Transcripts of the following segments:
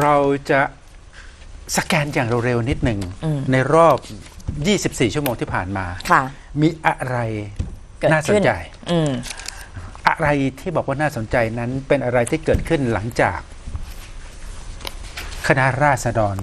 เราจะสแกนอย่างเร็วๆนิดหนึ่งอืมในรอบ 24 ชั่วโมงที่ผ่านมาค่ะมีอะไรเกิดน่าสนขึ้นใจอืมอะไรที่บอกว่าน่าสนใจนั้นเป็นอะไรที่เกิดขึ้นหลังจาก คณะราษฎร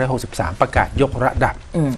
2563 ประกาศยกระดับอืม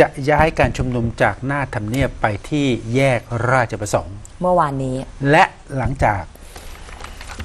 จะย้ายการชุมนุมจากหน้าทำเนียบไปที่แยกราชประสงค์ เมื่อวานนี้ และหลังจาก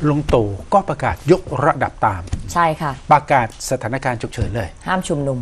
ลุงตู่ก็ประกาศยกระดับตาม ใช่ค่ะ ประกาศสถานการณ์ฉุกเฉินเลย ห้ามชุมนุม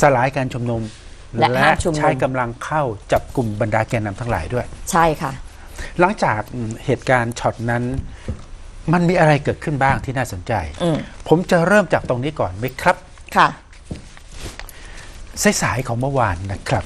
สลายการชุมนุม และห้ามชุมนุม ใช้กำลังเข้าจับกลุ่มบรรดาแกนนำทั้งหลายด้วย ใช่ค่ะ หลังจากอืมเหตุการณ์ช็อตนั้น มันมีอะไรเกิดขึ้นบ้างที่น่าสนใจ อืมผมจะเริ่มจากตรงนี้ก่อนไหมครับ ค่ะ สายๆของเมื่อวานนะครับ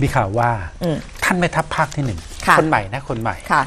มีข่าวว่าอืมท่านแม่ทัพภาคที่หนึ่งค่ะ คนใหม่นะคนใหม่ ค่ะ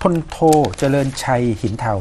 พลโทเจริญชัยหินเทา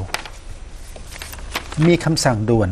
มีคำสั่งด่วน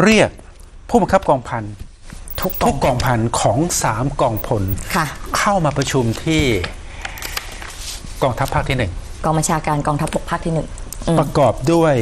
เรียกผู้บังคับกองพันทุกทุกกองพันของสามกองพลค่ะเข้ามาประชุมที่กองทัพภาคที่หนึ่งกองบัญชาการกองทัพบกภาคที่หนึ่งอืมประกอบด้วย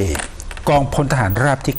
กองพลทหารราบที่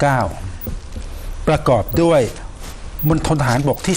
9 ประกอบด้วยมณฑลทหารบกที่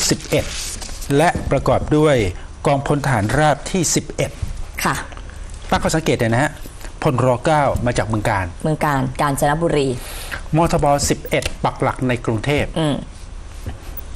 11 และประกอบด้วยกองพลทหารราบที่ 11 ค่ะตั้งข้อสังเกตเลยนะฮะ พลร9มาจากเมืองการ เมืองการกาญจนบุรีมทบ11 ปักหลักในกรุงเทพ อืม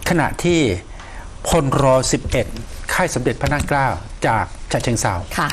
ขณะที่พลร11 ค่ายสมเด็จพระนางเกล้าจากฉะเชิงเซาค่ะ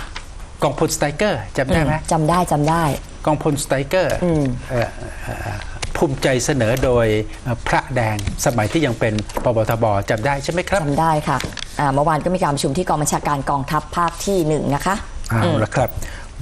กองพลสไตรเกอร์จำได้ไหมอืจำได้จำได้ กองพลสไตรเกอร์อืมเอ่อเอ่อภูมิใจเสนอโดยเอ่อพระแดงสมัยที่ยังเป็นปบทบจำได้ใช่ไหมครับ จำได้ค่ะอ่าเมื่อวานก็มีการประชุมที่กองบัญชาการกองทัพภาคที่หนึ่งนะคะ เอาอืมละครับ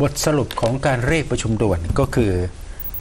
บทสรุปของการเรียกประชุมด่วนก็คือ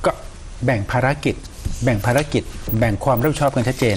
ก็แบ่งภารกิจ แบ่งภารกิจ แบ่งความรับผิดชอบกันชัดเจน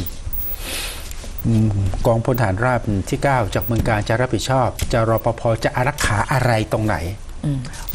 อืมกองพลฐานราบที่ 9 จากเมืองการจะรับผิดชอบ จะรอปภจะอารักขาอะไรตรงไหน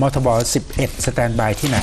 มทบ 11 สแตนบายที่ไหน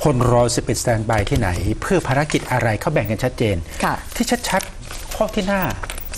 พลรอ 11 สแตนบายที่ไหน เพื่อภารกิจอะไรเขาแบ่งกันชัดเจนค่ะที่ชัดๆข้อที่น่า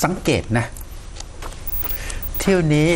สังเกตนะ เที่ยวนี้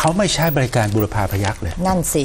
เขาไม่ใช้บริการบุรพาพยักเลย นั่นสิ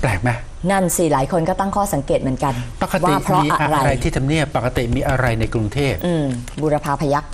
แปลกไหมนั่นสิหลายคนก็ตั้งข้อสังเกตเหมือนกัน ปกติว่าเพราะมีอะอะไรไรที่ทำเนียบปกติมีอะไรในกรุงเทพอืมบุรพาพยักษ์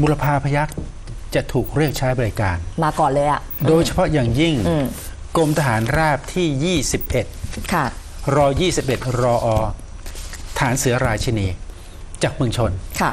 บุรพาพยักจะถูกเรียกใช้บริการ มาก่อนเลยอะโดยเฉพาะอย่างยิ่งอืมกรมทหารราบที่ 21 ค่ะ รอ 21 รออฐานเสือราชินี จากเมืองชน ค่ะ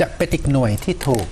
จะเป็นอีกหน่วยที่ถูก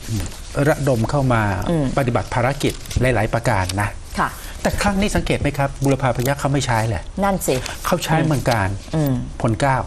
ระดมเข้ามาอืมปฏิบัติภารกิจหลาย ๆ ประการนะค่ะแต่ครั้งนี้สังเกตไหมครับ บุรพาพยักเขาไม่ใช้แหละนั่นสิเขาใช้เมืองการอืมพลเก้า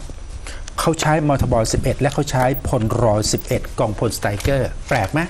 เขาใช้มทบ 11 และเขาใช้พลรอ11 กองพลสไตรเกอร์ แปลกไหม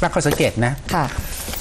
ตั้งข้อสังเกตนะค่ะ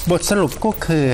บทสรุปก็คือ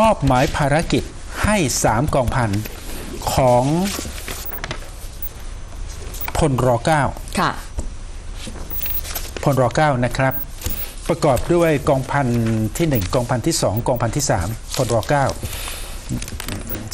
มอบหมายภารกิจให้สามกองพันของพลรอเก้าค่ะพลรเก้านะครับ ประกอบด้วยกองพันที่หนึ่งกองพันที่สองกองพันที่สามพลรเก้า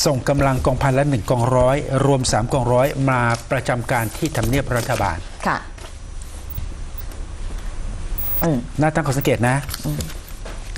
ส่งกำลังกองพันละหนึ่งกองร้อย รวมสามกองร้อยมาประจำการที่ทำเนียบรัฐบาลค่ะอืมน่าตั้งข้อสังเกตนะ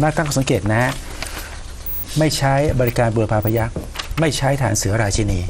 น่าตั้งข้อสังเกตนะ ไม่ใช้บริการบุรพาพยักษ์ไม่ใช้ฐานเสือราชินี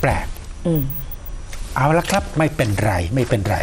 แปลกอืมเอาละครับไม่เป็นไรไม่เป็นไร